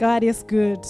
God is good.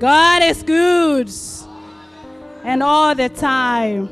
God is good. And all the time.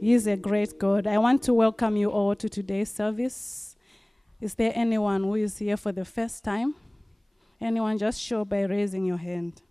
He's a great God. I want to welcome you all to today's service. Is there anyone who is here for the first time? Anyone just show by raising your hand.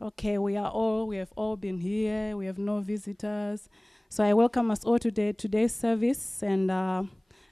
Okay, we are all, we have all been here. We have no visitors. So I welcome us all today today's service, and uh,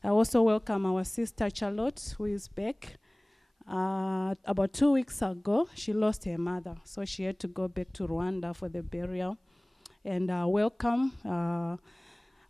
I also welcome our sister Charlotte, who is back. Uh, about two weeks ago, she lost her mother, so she had to go back to Rwanda for the burial. And uh, welcome. Uh,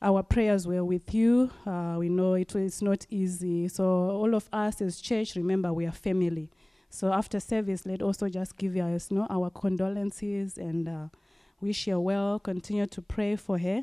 our prayers were with you. Uh, we know it was not easy. So all of us as church, remember we are family. So after service, let also just give you know, our condolences and uh, wish her well. Continue to pray for her.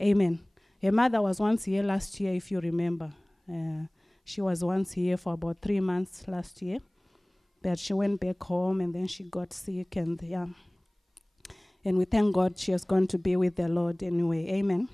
Amen. Her mother was once here last year, if you remember. She was once here for about three months last year. But she went back home and then she got sick and yeah. And we thank God she has gone to be with the Lord anyway. Amen.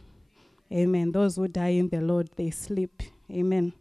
Amen. Those who die in the Lord, they sleep. Amen.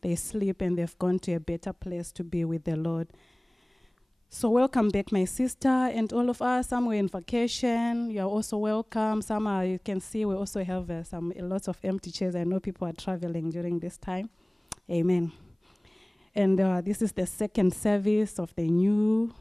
They sleep and they've gone to a better place to be with the Lord. So, welcome back, my sister, and all of us. Some were in vacation. You're also welcome. Some are, you can see, we also have uh, some a lot of empty chairs. I know people are traveling during this time. Amen. And uh, this is the second service of the new,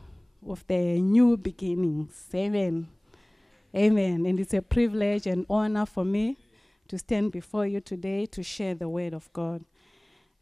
of the new beginnings. Amen. Amen. And it's a privilege and honor for me to stand before you today to share the word of God.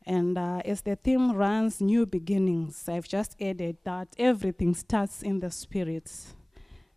And uh, as the theme runs, new beginnings, I've just added that everything starts in the spirit.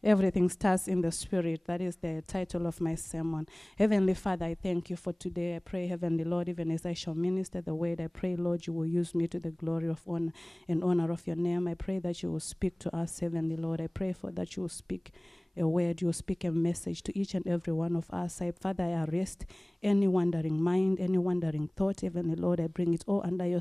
Everything starts in the spirit. That is the title of my sermon. Heavenly Father, I thank you for today. I pray, Heavenly Lord, even as I shall minister the word, I pray, Lord, you will use me to the glory of honor and honor of your name. I pray that you will speak to us, Heavenly Lord. I pray for that you will speak a word, you will speak a message to each and every one of us. I, Father, I arrest any wandering mind, any wandering thought, Heavenly Lord, I bring it all under your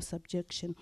subjection.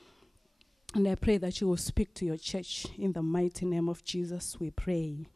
And I pray that you will speak to your church in the mighty name of Jesus, we pray.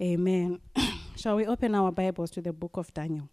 Amen. Shall we open our Bibles to the book of Daniel?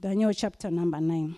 Daniel chapter number 9.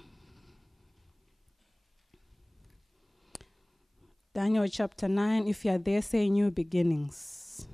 Daniel chapter 9, if you are there, say new beginnings.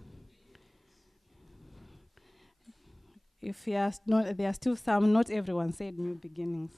If you are not, there are still some, not everyone said new beginnings.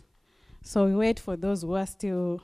So we wait for those who are still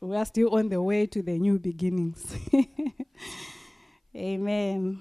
we are still on the way to the new beginnings. Amen.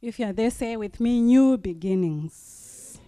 If you're there, say with me, new beginnings.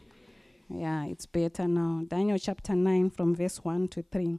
Yeah, it's better now. Daniel chapter 9, from verse 1 to 3.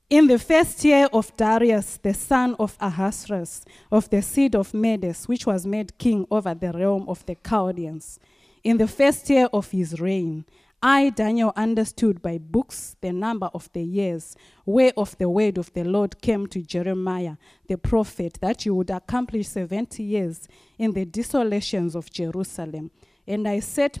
In the first year of Darius, the son of Ahasuerus, of the seed of Medes, which was made king over the realm of the Chaldeans, in the first year of his reign, I, Daniel, understood by books the number of the years whereof the word of the Lord came to Jeremiah the prophet that you would accomplish 70 years in the desolations of Jerusalem. And I set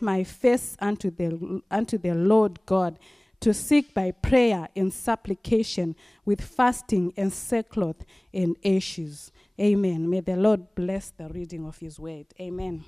my face unto the, unto the Lord God to seek by prayer and supplication with fasting and sackcloth and ashes. Amen. May the Lord bless the reading of his word. Amen.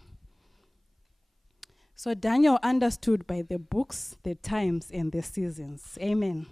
So Daniel understood by the books, the times, and the seasons. Amen.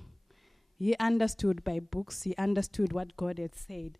He understood by books, he understood what God had said.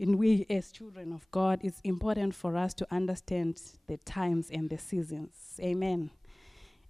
And we, as children of God, it's important for us to understand the times and the seasons. Amen.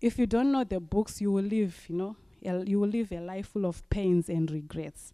If you don't know the books, you will live, you know, you will live a life full of pains and regrets.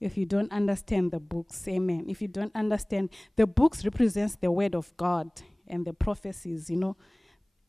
If you don't understand the books, amen. If you don't understand, the books represents the word of God and the prophecies, you know,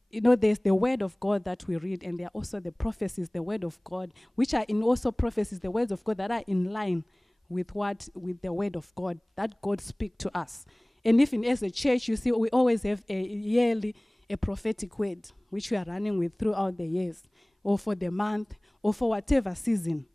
you know, there's the word of God that we read, and there are also the prophecies, the word of God, which are in also prophecies, the words of God that are in line with what with the word of God that God speak to us. And even as a church, you see, we always have a yearly a prophetic word which we are running with throughout the years, or for the month, or for whatever season.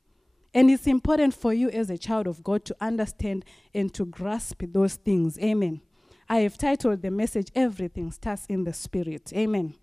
And it's important for you as a child of God to understand and to grasp those things. Amen. I have titled the message, Everything Starts in the Spirit. Amen.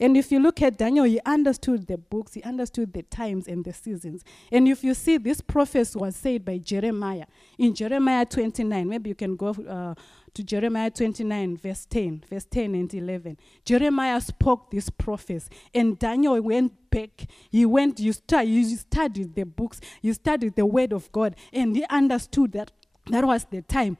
And if you look at Daniel, he understood the books, he understood the times and the seasons. And if you see, this prophecy was said by Jeremiah in Jeremiah 29. Maybe you can go uh, to Jeremiah 29, verse 10, verse 10 and 11. Jeremiah spoke this prophecy, and Daniel went back. He went, you, start, you studied the books, you studied the word of God, and he understood that that was the time.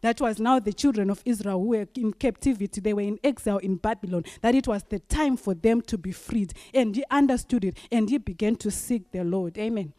That was now the children of Israel who were in captivity. They were in exile in Babylon. That it was the time for them to be freed. And he understood it and he began to seek the Lord. Amen.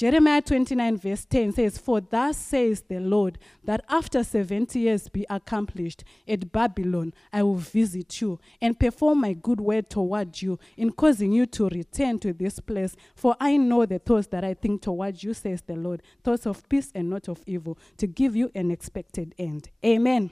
Jeremiah 29, verse 10 says, For thus says the Lord, that after 70 years be accomplished at Babylon, I will visit you and perform my good word toward you in causing you to return to this place. For I know the thoughts that I think toward you, says the Lord, thoughts of peace and not of evil, to give you an expected end. Amen.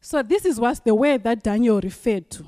So, this is what the word that Daniel referred to.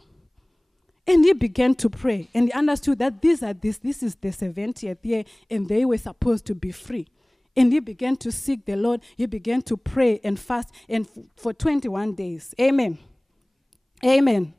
And he began to pray. And he understood that these are this, this is the 70th year, and they were supposed to be free. And he began to seek the Lord. He began to pray and fast and f- for 21 days. Amen. Amen.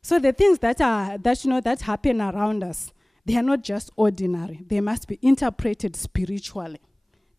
So the things that are that you know that happen around us, they are not just ordinary. They must be interpreted spiritually.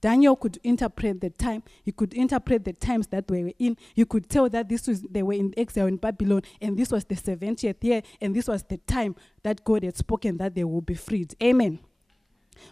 Daniel could interpret the time. He could interpret the times that they were in. You could tell that this was they were in exile in Babylon, and this was the 70th year, and this was the time that God had spoken that they will be freed. Amen.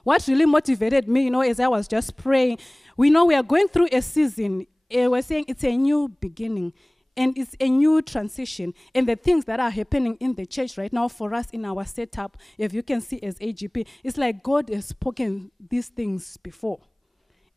What really motivated me, you know, as I was just praying, we know we are going through a season. Uh, we're saying it's a new beginning and it's a new transition. And the things that are happening in the church right now for us in our setup, if you can see as AGP, it's like God has spoken these things before.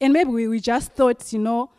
And maybe we, we just thought, you know,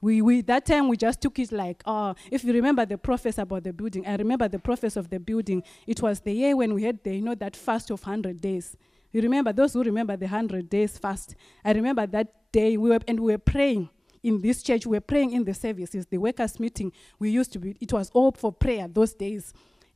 we, we that time we just took it like, oh, if you remember the prophecy about the building, I remember the prophecy of the building. It was the year when we had the, you know, that fast of 100 days. You remember, those who remember the 100 days fast, I remember that day we were, and we were praying in this church, we were praying in the services, the workers' meeting. We used to be, it was all for prayer those days.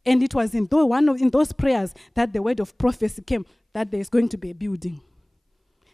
And it was in, those, one of, in those prayers that the word of prophecy came that there's going to be a building.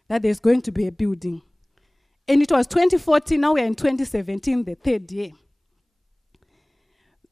That there's going to be a building. And it was 2014, now we're in 2017, the third year.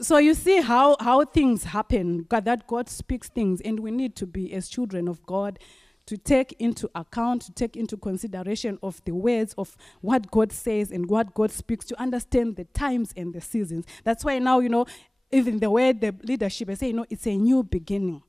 So you see how, how things happen, God, that God speaks things, and we need to be, as children of God, to take into account, to take into consideration of the words of what God says and what God speaks, to understand the times and the seasons. That's why now, you know, even the way the leadership is saying, you know, it's a new beginning.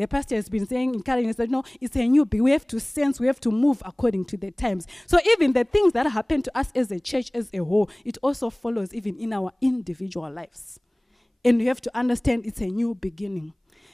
The pastor has been saying, encouraging us that no, it's a new beginning. We have to sense, we have to move according to the times. So even the things that happen to us as a church as a whole, it also follows even in our individual lives. And we have to understand it's a new beginning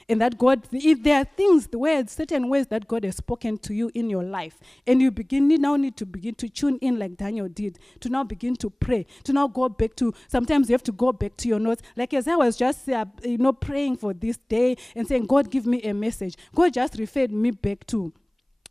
and that God, if there are things, the words, certain ways that God has spoken to you in your life, and you begin, you now need to begin to tune in like Daniel did, to now begin to pray, to now go back to, sometimes you have to go back to your notes. Like as I was just, uh, you know, praying for this day and saying, God, give me a message. God just referred me back to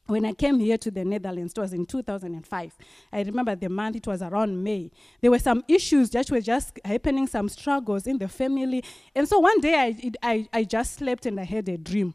when I came here to the Netherlands, it was in 2005. I remember the month, it was around May. There were some issues that were just happening, some struggles in the family. And so one day I, I, I just slept and I had a dream.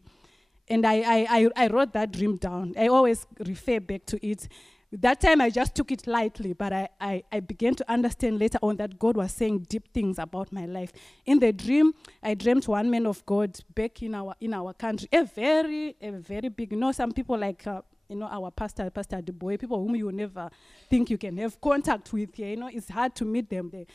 And I, I, I wrote that dream down. I always refer back to it. That time I just took it lightly, but I, I, I, began to understand later on that God was saying deep things about my life. In the dream, I dreamt one man of God back in our in our country, a very, a very big, you know, some people like uh, you know, our pastor, Pastor Dubois, people whom you never think you can have contact with you know, it's hard to meet them there.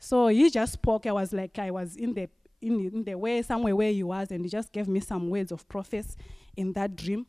So he just spoke. I was like, I was in the in, in the way, somewhere where he was, and he just gave me some words of prophecy in that dream.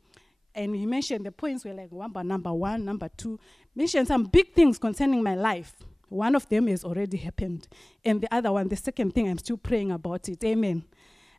And he mentioned the points were like number, number one, number two, mentioned some big things concerning my life. One of them has already happened. And the other one, the second thing, I'm still praying about it. Amen.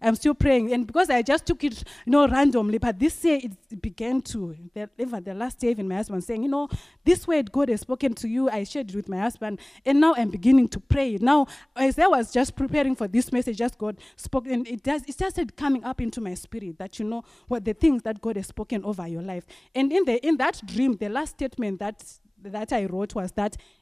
I'm still praying. And because I just took it, you know, randomly, but this year it began to, the, even the last day, even my husband saying, you know, this word God has spoken to you, I shared it with my husband, and now I'm beginning to pray. Now, as I was just preparing for this message, just God spoke, and it does, it started coming up into my spirit that you know what the things that God has spoken over your life. And in the in that dream, the last statement that that I wrote was that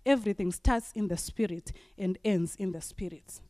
everything starts in the spirit and ends in the spirit.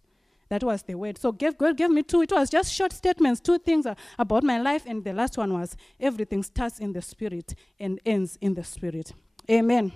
That was the word. So gave, God gave me two. It was just short statements, two things about my life. And the last one was everything starts in the spirit and ends in the spirit. Amen.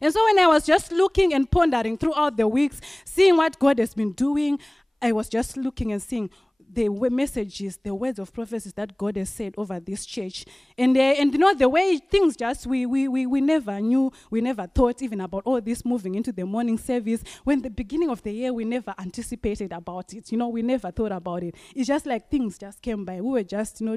And so when I was just looking and pondering throughout the weeks, seeing what God has been doing, I was just looking and seeing the messages, the words of prophecies that God has said over this church. And, uh, and you know, the way things just, we, we, we, we never knew, we never thought even about all this moving into the morning service. When the beginning of the year, we never anticipated about it. You know, we never thought about it. It's just like things just came by. We were just, you know,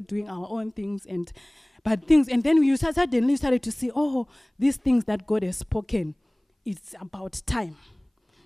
doing our own things and, but things, and then you suddenly started to see, oh, these things that God has spoken, it's about time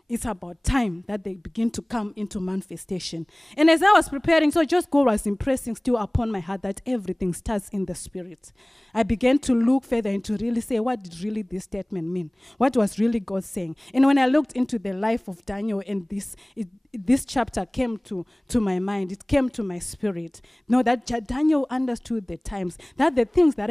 it's about time that they begin to come into manifestation. And as I was preparing, so just God was impressing still upon my heart that everything starts in the spirit. I began to look further and to really say, what did really this statement mean? What was really God saying? And when I looked into the life of Daniel and this, it, this chapter came to, to my mind, it came to my spirit. Know that Daniel understood the times, that the things that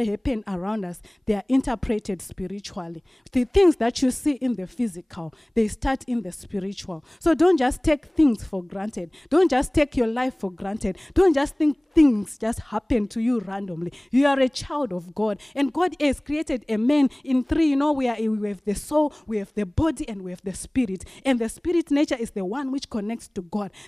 happen around us, they are interpreted spiritually. The things that you see in the physical, they start in the spiritual. So don't just take things for granted. Don't just take your life for granted. Don't just think things just happen to you randomly. You are a child of God, and God has created a man in three. You know, we, are, we have the soul, we have the body, and we have the spirit. And the spirit nature is the one which connects to God,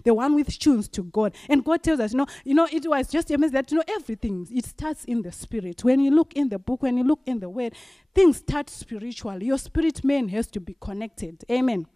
the one which tunes to God. And God tells us, you know, you know, it was just amazing that you know everything it starts in the spirit. When you look in the book, when you look in the word, things start spiritually. Your spirit man has to be connected. Amen.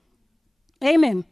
Amen.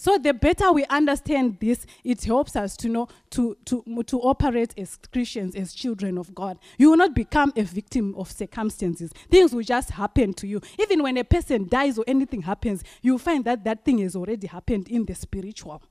So the better we understand this, it helps us to know to, to, to operate as Christians, as children of God. You will not become a victim of circumstances. Things will just happen to you. Even when a person dies or anything happens, you find that that thing has already happened in the spiritual.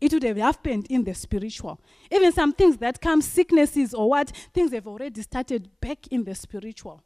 It would have happened in the spiritual. Even some things that come, sicknesses or what, things have already started back in the spiritual.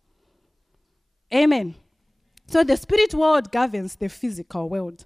Amen. So the spirit world governs the physical world.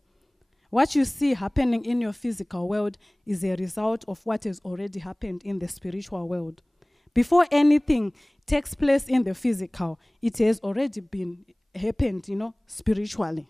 What you see happening in your physical world is a result of what has already happened in the spiritual world. Before anything takes place in the physical, it has already been happened, you know, spiritually.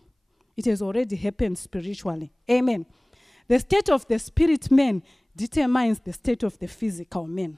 It has already happened spiritually. Amen. The state of the spirit man determines the state of the physical man.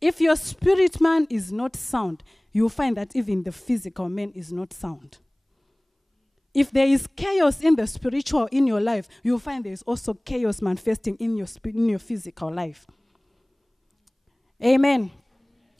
If your spirit man is not sound, you'll find that even the physical man is not sound. If there is chaos in the spiritual in your life, you'll find there is also chaos manifesting in your, in your physical life. Amen.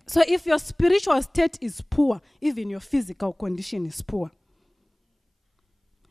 So if your spiritual state is poor, even your physical condition is poor.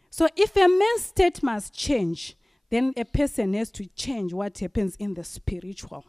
So if a man's state must change, then a person has to change what happens in the spiritual.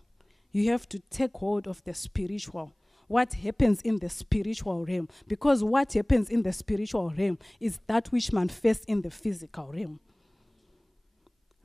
You have to take hold of the spiritual what happens in the spiritual realm. Because what happens in the spiritual realm is that which manifests in the physical realm.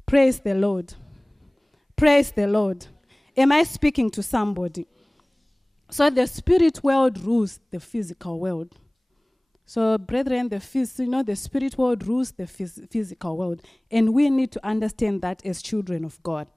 Praise the Lord. Praise the Lord. Am I speaking to somebody? So the spirit world rules the physical world. So, brethren, the phys- you know the spirit world rules the phys- physical world, and we need to understand that as children of God.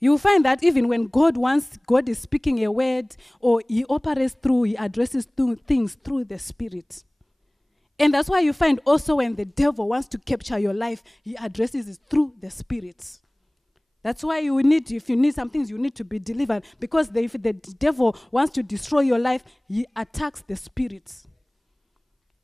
You will find that even when God wants, God is speaking a word or He operates through, He addresses through things through the Spirit. And that's why you find also when the devil wants to capture your life, he addresses it through the Spirit. That's why you need, if you need some things, you need to be delivered. Because the, if the devil wants to destroy your life, he attacks the spirits.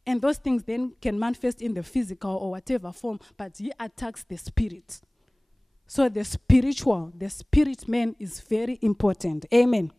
And those things then can manifest in the physical or whatever form, but he attacks the spirit. So the spiritual, the spirit man is very important. Amen.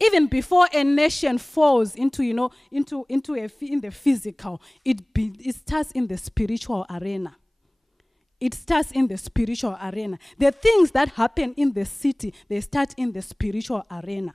Even before a nation falls into, you know, into, into a, in the physical, it, be, it starts in the spiritual arena. It starts in the spiritual arena. The things that happen in the city, they start in the spiritual arena.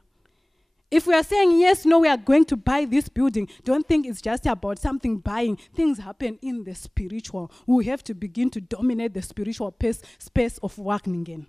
If we are saying, yes, no, we are going to buy this building, don't think it's just about something buying. Things happen in the spiritual. We have to begin to dominate the spiritual pace, space of Wageningen.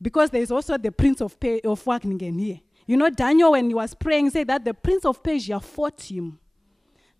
Because there is also the prince of, pa- of here. You know, Daniel, when he was praying, said that the prince of Persia fought him.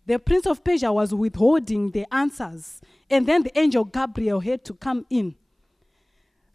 The prince of Persia was withholding the answers. And then the angel Gabriel had to come in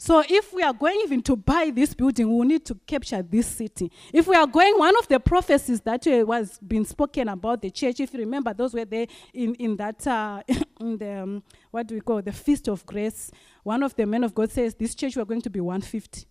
so if we are going even to buy this building, we need to capture this city. If we are going, one of the prophecies that uh, was being spoken about the church, if you remember, those were there in, in that, uh, in the, um, what do we call, the Feast of Grace. One of the men of God says, this church we're going to be 150.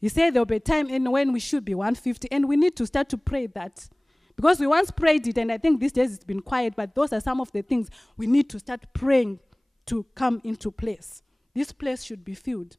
He said there will be a time in when we should be 150, and we need to start to pray that. Because we once prayed it, and I think these days it's been quiet, but those are some of the things we need to start praying to come into place. This place should be filled.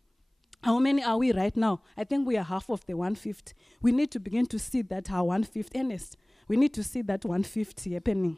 How many are we right now? I think we are half of the 150. We need to begin to see that our 150, Ernest, we need to see that 150 happening.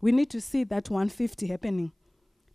We need to see that 150 happening.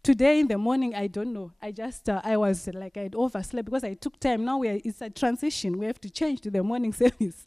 Today in the morning, I don't know. I just, uh, I was like, I'd overslept because I took time. Now we are, it's a transition. We have to change to the morning service.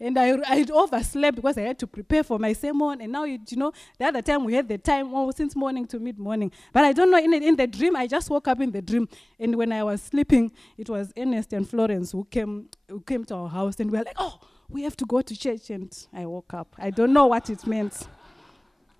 And I, I'd overslept because I had to prepare for my sermon. And now, it, you know, the other time we had the time oh, since morning to mid morning. But I don't know, in, in the dream, I just woke up in the dream. And when I was sleeping, it was Ernest and Florence who came, who came to our house. And we were like, oh, we have to go to church. And I woke up. I don't know what it meant.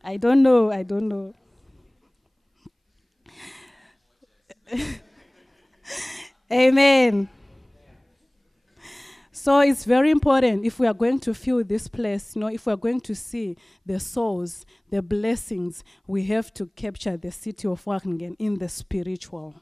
I don't know. I don't know. Amen. So it's very important if we are going to fill this place, you know, if we are going to see the souls, the blessings, we have to capture the city of Wageningen in the spiritual.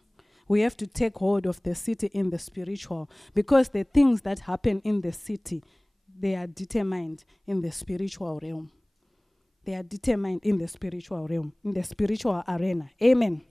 We have to take hold of the city in the spiritual because the things that happen in the city, they are determined in the spiritual realm. They are determined in the spiritual realm, in the spiritual arena. Amen.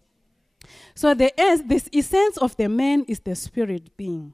So the essence of the man is the spirit being.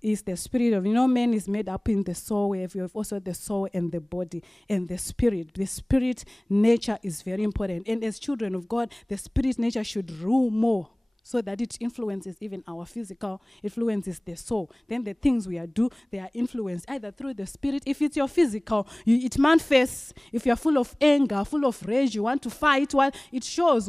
Is the spirit of you know man is made up in the soul. We have also the soul and the body and the spirit. The spirit nature is very important. And as children of God, the spirit nature should rule more so that it influences even our physical, influences the soul. Then the things we are do, they are influenced either through the spirit. If it's your physical, you, it manifests. If you're full of anger, full of rage, you want to fight, well, it shows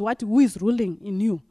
what who is ruling in you.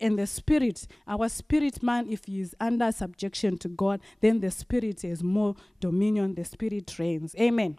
And the spirit, our spirit man, if he is under subjection to God, then the spirit has more dominion, the spirit reigns. Amen.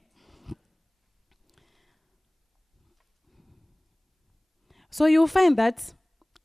So you'll find that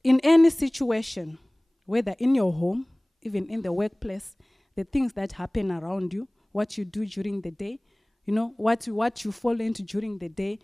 in any situation, whether in your home, even in the workplace, the things that happen around you, what you do during the day, you know, what what you fall into during the day,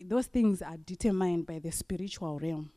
those things are determined by the spiritual realm.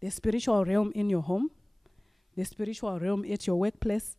The spiritual realm in your home, the spiritual realm at your workplace.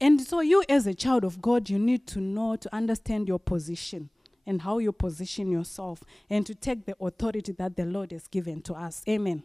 And so, you as a child of God, you need to know, to understand your position and how you position yourself and to take the authority that the Lord has given to us. Amen.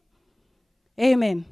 Amen.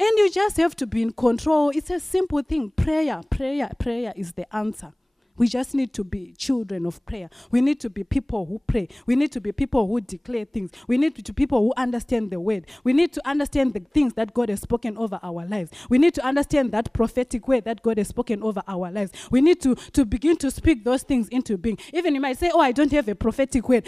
And you just have to be in control. It's a simple thing. Prayer, prayer, prayer is the answer. We just need to be children of prayer. We need to be people who pray. We need to be people who declare things. We need to be people who understand the word. We need to understand the things that God has spoken over our lives. We need to understand that prophetic word that God has spoken over our lives. We need to, to begin to speak those things into being. Even you might say, Oh, I don't have a prophetic word,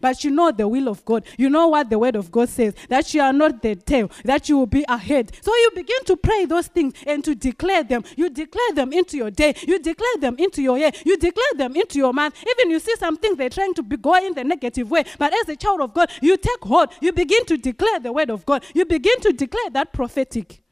but you know the will of God. You know what the word of God says that you are not the tail, that you will be ahead. So you begin to pray those things and to declare them. You declare them into your day. You declare them into your year. You declare them into your month. Even you see some things they're trying to be going in the negative way. But as a child of God, you take hold. You begin to declare the word of God. You begin to declare that prophetic.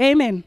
Amen.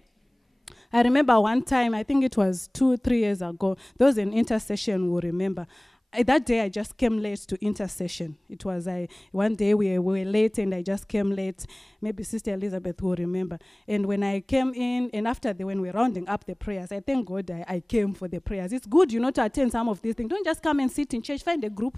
I remember one time, I think it was two, three years ago, was an intercession, we'll remember. I, that day I just came late to intercession. It was I one day we, we were late and I just came late. Maybe Sister Elizabeth will remember. And when I came in and after the when we were rounding up the prayers, I thank God I, I came for the prayers. It's good, you know, to attend some of these things. Don't just come and sit in church. Find a group.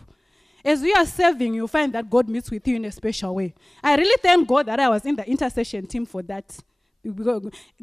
As you are serving, you find that God meets with you in a special way. I really thank God that I was in the intercession team for that.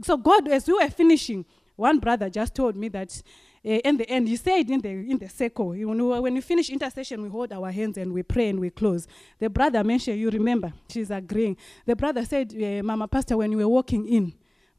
So God, as we were finishing, one brother just told me that uh, in the end, he said in the in the circle, you know, when we finish intercession, we hold our hands and we pray and we close. The brother mentioned, you remember, she's agreeing. The brother said, uh, Mama Pastor, when you were walking in,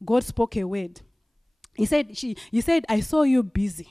God spoke a word. He said, she, he said, I saw you busy.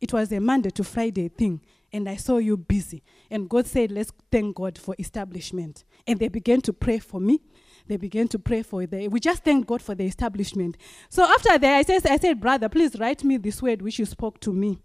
It was a Monday to Friday thing, and I saw you busy. And God said, Let's thank God for establishment. And they began to pray for me. They began to pray for the. We just thank God for the establishment. So after that, I said, I said, brother, please write me this word which you spoke to me.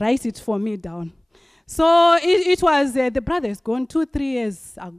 Write it for me down. So it, it was uh, the brother is gone two three years uh,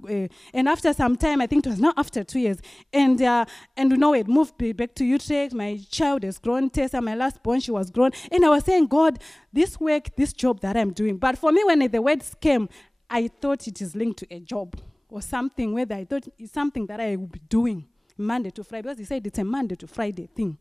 and after some time I think it was not after two years and uh, and you know it moved back to Utrecht my child has grown Tessa my last born she was grown and I was saying God this work this job that I'm doing but for me when the words came I thought it is linked to a job or something whether I thought it's something that I would be doing Monday to Friday because he said it's a Monday to Friday thing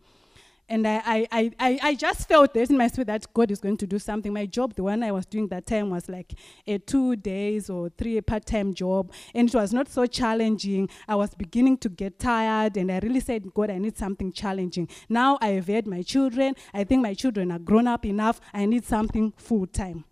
And I, I, I, I, just felt that in my spirit that God is going to do something. My job, the one I was doing that time, was like a two days or three part time job. And it was not so challenging. I was beginning to get tired. And I really said, God, I need something challenging. Now I have had my children. I think my children are grown up enough. I need something full time.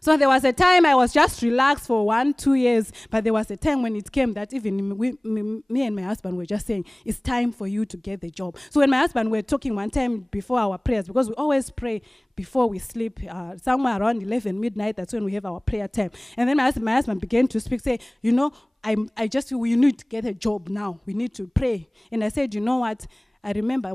So there was a time I was just relaxed for one, two years, but there was a time when it came that even we, me, me, and my husband were just saying, it's time for you to get the job. So when my husband were talking one time before our prayers, because we always pray before we sleep, uh, somewhere around 11 midnight, that's when we have our prayer time. And then my husband, my husband began to speak, say, you know, I'm, I just, we need to get a job now. We need to pray. And I said, you know what? I remember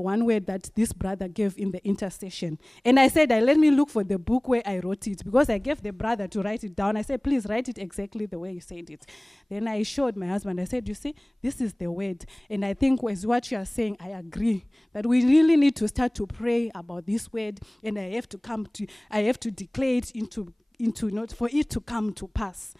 one word that this brother gave in the intercession. And I said, I let me look for the book where I wrote it because I gave the brother to write it down. I said, please write it exactly the way you said it. Then I showed my husband, I said, you see, this is the word. And I think with what you are saying, I agree that we really need to start to pray about this word. And I have to come to, I have to declare it into, into not for it to come to pass.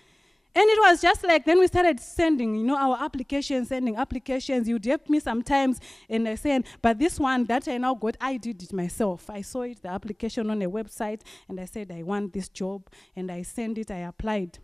And it was just like then we started sending, you know, our applications, sending applications. You'd help me sometimes, and I said, but this one that I now got, I did it myself. I saw it, the application on a website, and I said, I want this job, and I sent it, I applied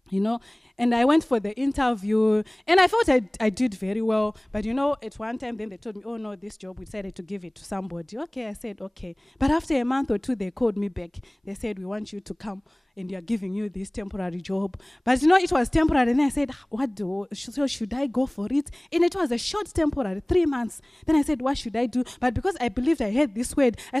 you know. And i went for the interview and i thought I, I did very well. But you know at one time then they told me oh no this job we decided to give it to somebody. Okay i said okay. But after a month or two they called me back. They said we want you to come and they are giving you this temporary job. But you know it was temporary and i said ah, what do so should i go for it? And it was a short temporary three months. Then i said what should i do? But because i believed i heard this word i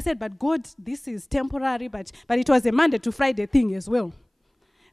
said but god this is temporary but but it was a monday to friday thing as well.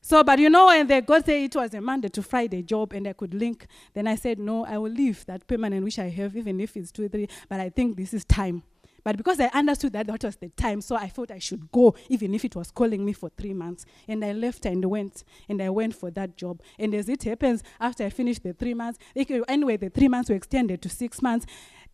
So, but you know, and the God said it was a Monday to Friday job and I could link, then I said, no, I will leave that permanent which I have, even if it's two, three, but I think this is time. But because I understood that that was the time, so I thought I should go, even if it was calling me for three months. And I left and went, and I went for that job. And as it happens, after I finished the three months, anyway, the three months were extended to six months.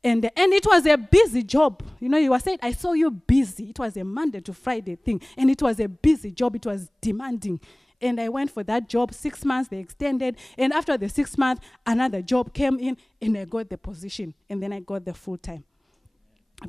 And, and it was a busy job. You know, you were saying, I saw you busy. It was a Monday to Friday thing. And it was a busy job. It was demanding and I went for that job. Six months, they extended. And after the six months, another job came in, and I got the position. And then I got the full time.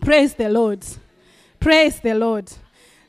Praise the Lord. Praise the Lord.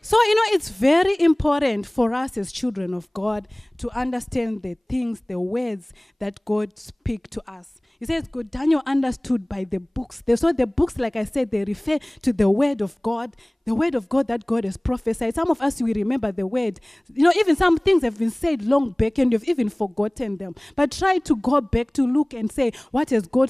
So, you know, it's very important for us as children of God to understand the things, the words that God speak to us. He says, God, Daniel understood by the books. So the books, like I said, they refer to the word of God, the word of God that God has prophesied. Some of us, we remember the word. You know, even some things have been said long back and you've even forgotten them. But try to go back to look and say, what has God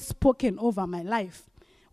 spoken over my life?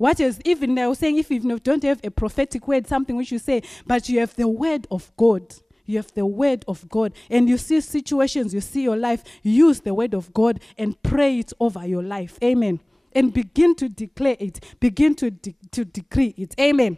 What is, even I was saying, if you don't have a prophetic word, something which you say, but you have the word of God. You have the word of God. And you see situations, you see your life, use the word of God and pray it over your life. Amen. And begin to declare it, begin to, de- to decree it. Amen.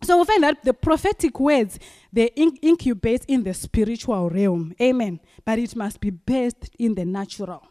So we find that the prophetic words they incubate in the spiritual realm. Amen. But it must be based in the natural.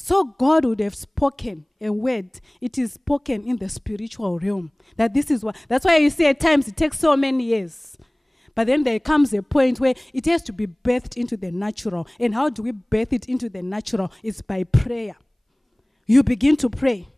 So God would have spoken a word. It is spoken in the spiritual realm. That this is what that's why you see at times it takes so many years. But then there comes a point where it has to be birthed into the natural. And how do we birth it into the natural? It's by prayer. You begin to pray.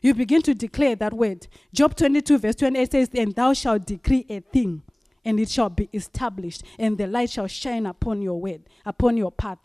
You begin to declare that word. Job 22, verse 28 says, And thou shalt decree a thing, and it shall be established, and the light shall shine upon your word, upon your path.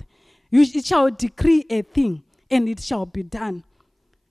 You, it shall decree a thing, and it shall be done.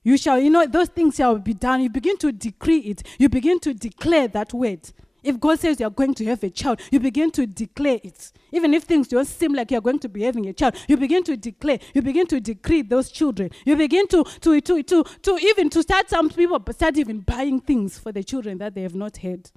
You shall, you know, those things shall be done. You begin to decree it. You begin to declare that word. If God says you're going to have a child, you begin to declare it. Even if things don't seem like you're going to be having a child, you begin to declare, you begin to decree those children. You begin to, to, to, to, to even to start some people start even buying things for the children that they have not had.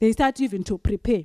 They start even to prepare.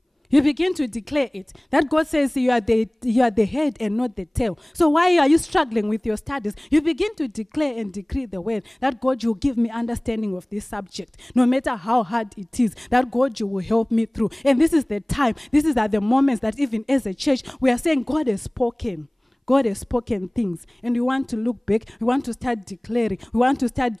You begin to declare it. That God says you are, the, you are the head and not the tail. So why are you struggling with your studies? You begin to declare and decree the word that God, you give me understanding of this subject. No matter how hard it is, that God, you will help me through. And this is the time, this is at the moments that even as a church, we are saying God has spoken. God has spoken things, and we want to look back. We want to start declaring. We want to start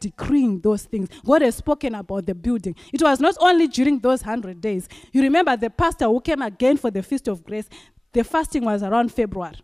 decreeing those things. God has spoken about the building. It was not only during those 100 days. You remember the pastor who came again for the Feast of Grace, the fasting was around February.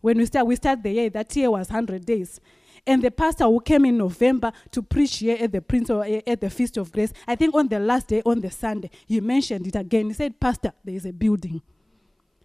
When we start, we start the year, that year was 100 days. And the pastor who came in November to preach here at the Prince of, eh, at the Feast of Grace, I think on the last day, on the Sunday, he mentioned it again. He said, Pastor, there is a building.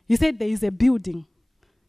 He said, There is a building.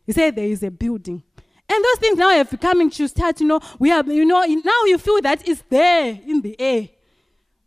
He said, There is a building. And those things now are coming to start, you know, we have, you know, now you feel that it's there in the air.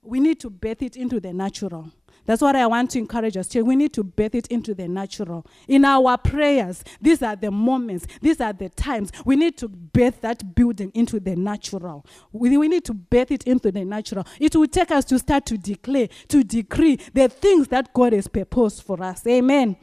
We need to birth it into the natural. That's what I want to encourage us to. We need to birth it into the natural. In our prayers, these are the moments, these are the times. We need to birth that building into the natural. We, we need to birth it into the natural. It will take us to start to declare, to decree the things that God has proposed for us. Amen.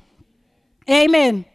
Amen.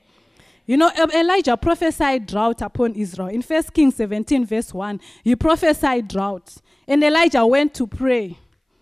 You know, um, Elijah prophesied drought upon Israel. In 1 Kings 17, verse 1, he prophesied drought. And Elijah went to pray.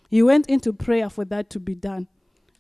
He went into prayer for that to be done,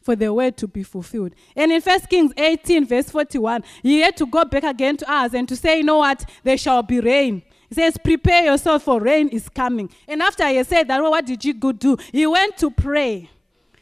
for the word to be fulfilled. And in 1 Kings 18, verse 41, he had to go back again to us and to say, you know what? There shall be rain. He says, prepare yourself for rain is coming. And after he said that, well, what did you go do? He went to pray.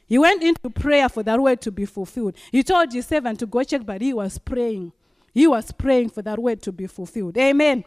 He went into prayer for that word to be fulfilled. He told his servant to go check, but he was praying. He was praying for that word to be fulfilled. Amen.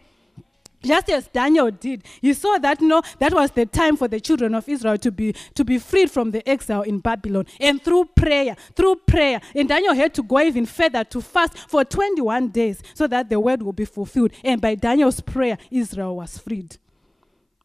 Just as Daniel did, he saw that no, that was the time for the children of Israel to be to be freed from the exile in Babylon. And through prayer, through prayer, and Daniel had to go even further to fast for 21 days so that the word will be fulfilled. And by Daniel's prayer, Israel was freed.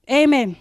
Amen.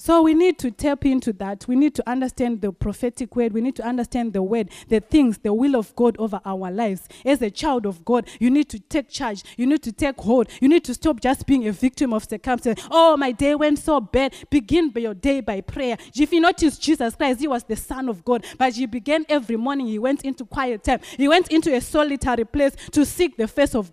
So we need to tap into that. We need to understand the prophetic word. We need to understand the word, the things, the will of God over our lives. As a child of God, you need to take charge. You need to take hold. You need to stop just being a victim of circumstance. Oh, my day went so bad. Begin your day by prayer. If you notice, Jesus Christ, he was the Son of God, but he began every morning. He went into quiet time. He went into a solitary place to seek the face of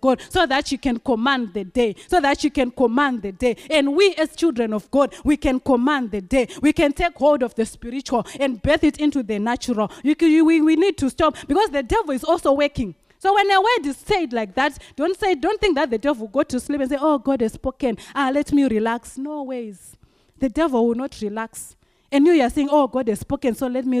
God so that you can command the day, so that you can command the day. And we, as children of God, we can command the day. We can take hold of the spiritual and birth it into the natural. You, you, we, we need to stop because the devil is also working. So when a word is said like that, don't say, don't think that the devil will go to sleep and say, "Oh, God has spoken. Ah, let me relax." No ways. The devil will not relax. And you are saying, "Oh, God has spoken, so let me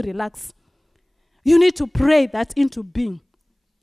relax." You need to pray that into being.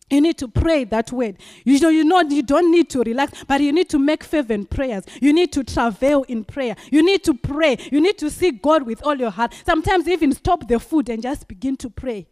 You need to pray that word. You know, you know, you don't need to relax, but you need to make fervent prayers. You need to travail in prayer. You need to pray. You need to seek God with all your heart. Sometimes even stop the food and just begin to pray.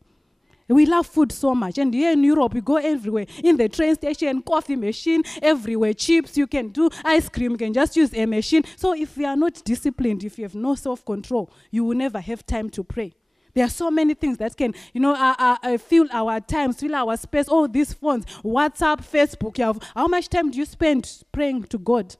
We love food so much. And here in Europe, we go everywhere. In the train station, coffee machine, everywhere. Chips, you can do ice cream, you can just use a machine. So if you are not disciplined, if you have no self control, you will never have time to pray. There are so many things that can, you know, uh, uh, uh, fill our time, fill our space. All these phones, WhatsApp, Facebook. You have, how much time do you spend praying to God?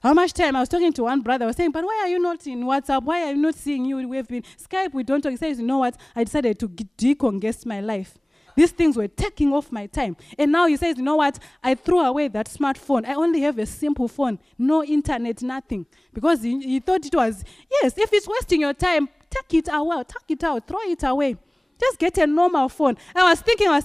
How much time? I was talking to one brother. I was saying, but why are you not in WhatsApp? Why are you not seeing you? We've been Skype. We don't talk. He says, you know what? I decided to decongest my life. These things were taking off my time. And now he says, you know what? I threw away that smartphone. I only have a simple phone, no internet, nothing. Because he, he thought it was, yes, if it's wasting your time, take it out, take it out, throw it away. Just get a normal phone. I was thinking, I was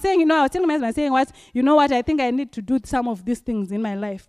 saying, you know, I was telling my husband, saying, what, you know what, I think I need to do some of these things in my life.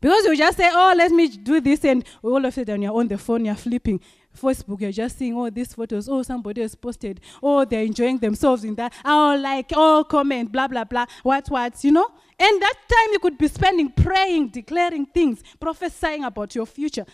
Because you just say, oh, let me do this, and all of a sudden you're on the phone, you're flipping. Facebook, you're just seeing all these photos. Oh, somebody has posted. Oh, they're enjoying themselves in that. Oh, like, oh, comment, blah, blah, blah. What, what, you know? And that time you could be spending praying, declaring things, prophesying about your future.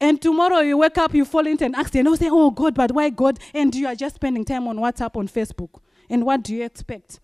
And tomorrow you wake up, you fall into an accident. You say, oh God, but why God? And you are just spending time on WhatsApp, on Facebook. And what do you expect?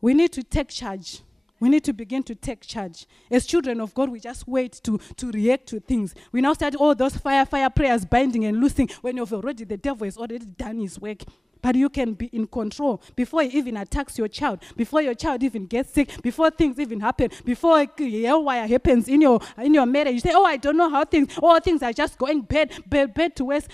We need to take charge. We need to begin to take charge. As children of God, we just wait to, to react to things. We now start all those fire, fire prayers, binding and loosing when you've already, the devil has already done his work. But you can be in control before he even attacks your child, before your child even gets sick, before things even happen, before hellwire happens in your in your marriage. You say, "Oh, I don't know how things. All things are just going bad, bad, bad to worse."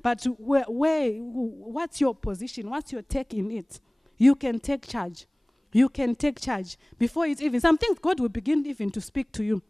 But where, where, what's your position? What's your take in it? You can take charge. You can take charge before it's even. Some things God will begin even to speak to you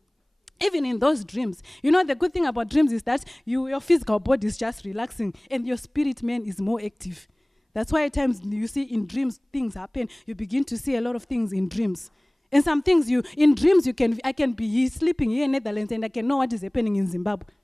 even in those dreams. You know, the good thing about dreams is that you, your physical body is just relaxing and your spirit man is more active. That's why at times you see in dreams things happen. You begin to see a lot of things in dreams. And some things you in dreams you can I can be sleeping here in Netherlands and I can know what is happening in Zimbabwe.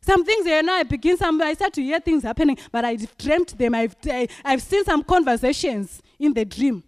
Some things you know I begin some I start to hear things happening, but I've dreamt them. I've I, have i have seen some conversations in the dream.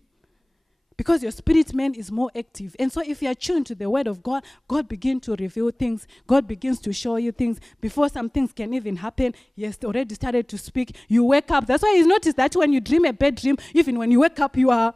Because your spirit man is more active. And so if you are tuned to the word of God, God begins to reveal things. God begins to show you things before some things can even happen. Yes, already started to speak. You wake up. That's why you notice that when you dream a bad dream, even when you wake up, you are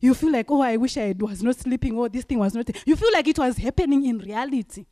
you feel like, oh, I wish I was not sleeping, or this thing was not. You feel like it was happening in reality.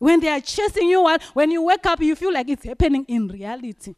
When they are chasing you when you wake up, you feel like it's happening in reality.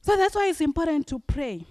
So that's why it's important to pray.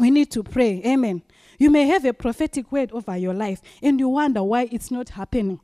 We need to pray. Amen. You may have a prophetic word over your life and you wonder why it's not happening.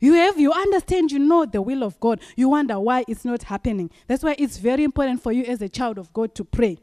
You have you understand you know the will of God. You wonder why it's not happening. That's why it's very important for you as a child of God to pray.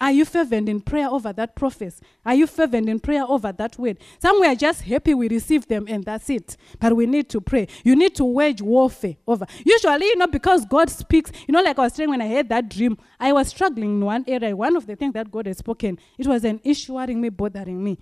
Are you fervent in prayer over that prophecy? Are you fervent in prayer over that word? Some we are just happy we receive them and that's it. But we need to pray. You need to wage warfare over. Usually, you know, because God speaks, you know, like I was saying when I had that dream, I was struggling in one area. One of the things that God has spoken, it was an issue worrying me, bothering me.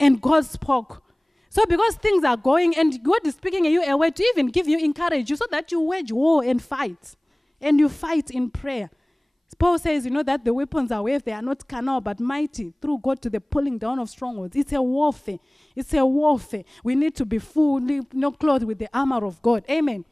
And God spoke. So because things are going and God is speaking you a way to even give you encourage you so that you wage war and fight. And you fight in prayer. Paul says, you know, that the weapons are wave, they are not carnal, but mighty through God to the pulling down of strongholds. It's a warfare. It's a warfare. We need to be fully you know, clothed with the armor of God. Amen.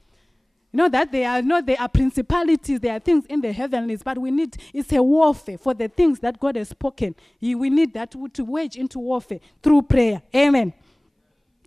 You know that they are you know, there are principalities, there are things in the heavenlies, but we need it's a warfare for the things that God has spoken. We need that to wage into warfare through prayer. Amen.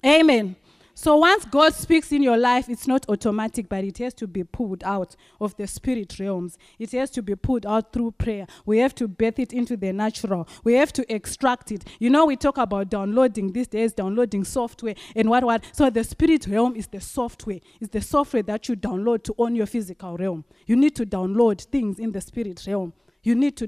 Amen. So once God speaks in your life, it's not automatic, but it has to be pulled out of the spirit realms. It has to be pulled out through prayer. We have to birth it into the natural. We have to extract it. You know, we talk about downloading these days, downloading software and what what. So the spirit realm is the software. It's the software that you download to own your physical realm. You need to download things in the spirit realm. You need to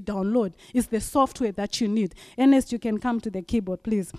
download. It's the software that you need. Ernest, you can come to the keyboard, please.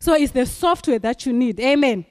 So it's the software that you need. Amen.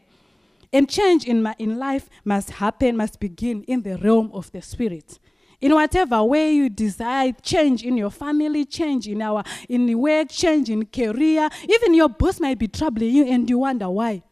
And change in, my, in life must happen, must begin in the realm of the spirit. In whatever way you desire change in your family, change in our in work, change in career, even your boss might be troubling you and you wonder why.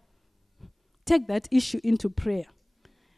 Take that issue into prayer.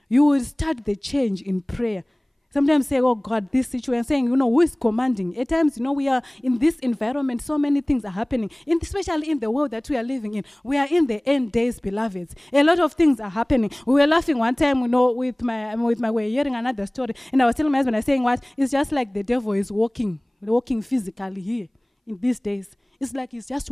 You will start the change in prayer. Sometimes say, oh God, this situation, saying, you know, who is commanding? At times, you know, we are in this environment, so many things are happening, in, especially in the world that we are living in. We are in the end days, beloveds. A lot of things are happening. We were laughing one time, you know, with my, with my, we were hearing another story, and I was telling my husband, I was saying, what? It's just like the devil is walking, walking physically here in these days. It's like he's just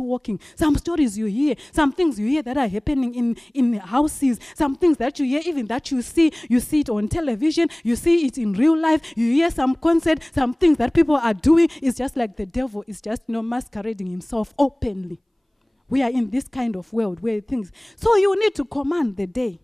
walking. Some stories you hear, some things you hear that are happening in, in houses, some things that you hear, even that you see, you see it on television, you see it in real life, you hear some concert, some things that people are doing. It's just like the devil is just you know, masquerading himself openly. We are in this kind of world where things. So you need to command the day.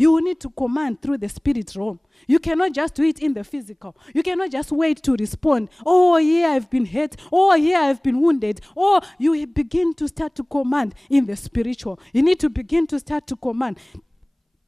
You need to command through the spirit realm. You cannot just do it in the physical. You cannot just wait to respond. Oh, yeah, I've been hurt. Oh, yeah, I've been wounded. Or oh, you begin to start to command in the spiritual. You need to begin to start to command.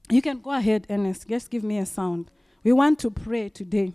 You can go ahead, Ernest. Just give me a sound. We want to pray today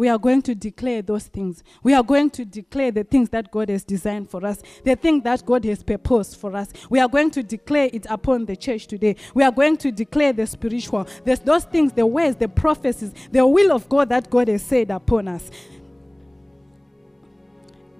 we are going to declare those things. We are going to declare the things that God has designed for us, the things that God has proposed for us. We are going to declare it upon the church today. We are going to declare the spiritual, There's those things, the words, the prophecies, the will of God that God has said upon us.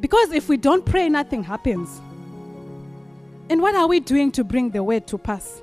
Because if we don't pray, nothing happens. And what are we doing to bring the word to pass?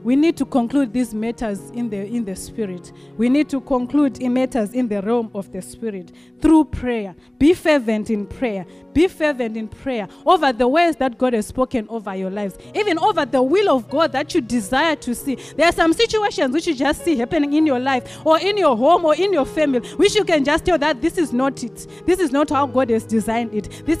We need to conclude these matters in the in the spirit. We need to conclude matters in the realm of the spirit through prayer. Be fervent in prayer be fervent in prayer over the words that God has spoken over your lives, even over the will of God that you desire to see. There are some situations which you just see happening in your life or in your home or in your family, which you can just tell that this is not it. This is not how God has designed it. This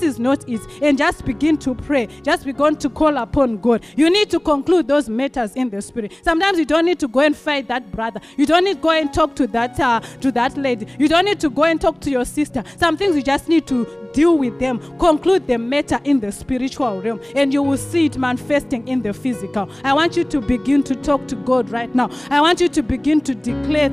is not it. And just begin to pray. Just begin to call upon God. You need to conclude those matters in the spirit. Sometimes you don't need to go and fight that brother. You don't need to go and talk to that uh, to that lady. You don't need to go and talk to your sister. Some things you just need to deal with them conclude the matter in the spiritual realm and you will see it manifesting in the physical. I want you to begin to talk to God right now. I want you to begin to declare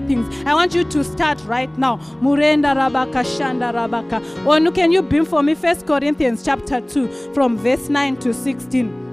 things. I want you to start right now. Murenda rabaka shanda rabaka. Or can you bring for me First Corinthians chapter 2 from verse 9 to 16?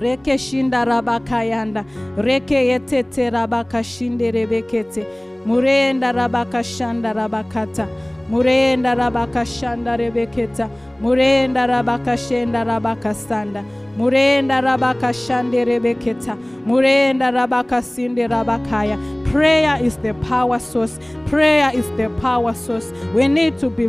reke shinda rabaka rabakayanda reke yetete rabakashinde rebekete murenda rabakashanda rabakata murenda rabakashanda rebeketa. Murenda rabakashenda rabakasanda murenda rabakashande rebeketa. Murenda rabakasinde rabakaya. Prayer is the power source. Prayer is the power source. We need to be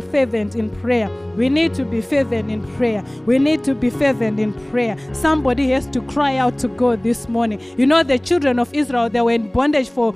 fervent in prayer. We need to be fervent in prayer. We need to be fervent in prayer. Somebody has to cry out to God this morning. You know, the children of Israel, they were in bondage for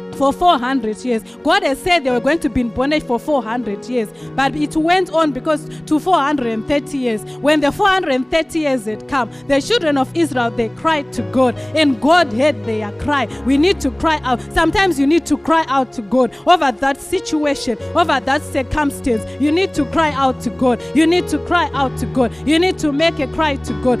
for 400 years. God has said they were going to be in bondage for 400 years, but it went on because to 430 years. When the 430 years had come, the children of Israel they cried to God, and God heard their cry. We need to cry out. Sometimes you need to cry out to God over that situation, over that circumstance. You need to cry out to God. You need to cry out to God. You need to make a cry to God.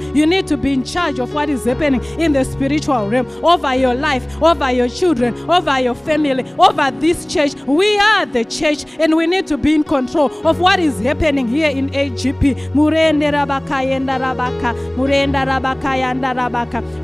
You need to be in charge of what is happening in the spiritual realm over your life, over your children, over your family, over this church. We are the church and we need to be in control of what is happening here in AGP.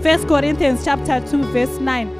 First Corinthians chapter 2 verse 9.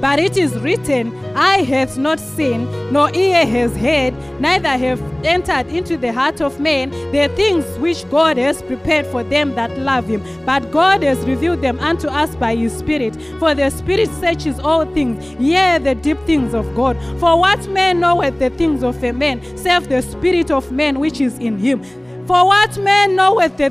But it is written, Eye has not seen, nor ear has heard, neither have entered into the heart of man the things which God has prepared for them that love him. But God has revealed them unto us by his Spirit. For the Spirit searches all things, yea, the deep things of God. For what man knoweth the things of a man, save the Spirit of man which is in him? For what man knoweth the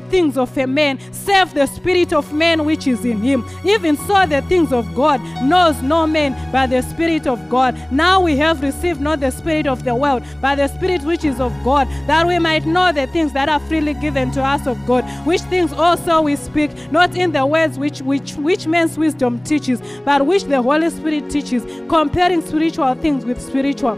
things of a man, save the spirit of man which is in him? Even so, the things of God knows no man but the Spirit of God. Now we have received not the Spirit of the world, but the Spirit which is of God, that we might know the things that are freely given to us of God, which things also we speak, not in the words which, which, which man's wisdom teaches, but which the Holy Spirit teaches, comparing spiritual things with spiritual.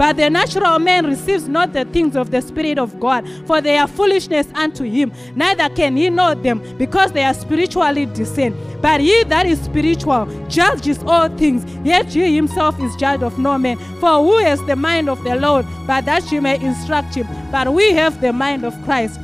But the natural man receives not the things of the Spirit of God, for they are foolishness unto him. Neither can he know them, because they are spiritually discerned. But he that is spiritual judges all things, yet he himself is judged of no man. For who has the mind of the Lord, but that she may instruct him? But we have the mind of Christ.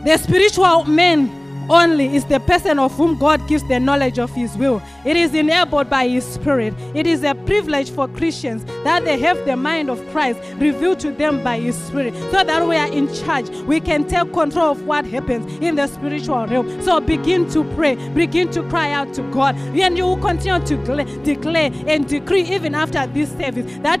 The spiritual man only is the person of whom God gives the knowledge of His will. It is enabled by His Spirit. It is a privilege for Christians that they have the mind of Christ revealed to them by His Spirit so that we are in charge. We can take control of what happens in the spiritual realm. So begin to pray, begin to cry out to God, and you will continue to declare and decree even after this service that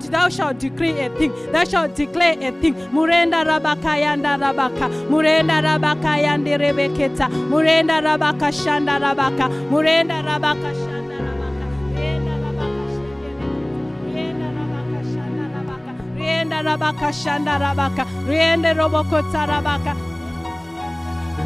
thou shalt decree a thing, thou shalt declare a thing. Murenda rabaka yanda rabaka, murenda rabaka yande rebeketa, murenda rabaka shanda rabaka, murenda rabaka shanda rabaka, murenda rabaka murenda rabaka shanda rabaka, rienda rabaka shanda rabaka, rienda roboko tarabaka,